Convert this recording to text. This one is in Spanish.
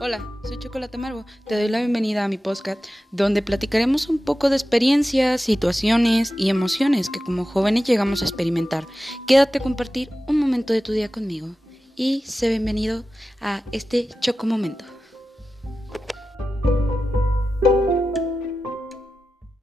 Hola, soy Chocolate Amargo. Te doy la bienvenida a mi podcast, donde platicaremos un poco de experiencias, situaciones y emociones que como jóvenes llegamos a experimentar. Quédate a compartir un momento de tu día conmigo y sé bienvenido a este Choco Momento.